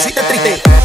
pusiste triste.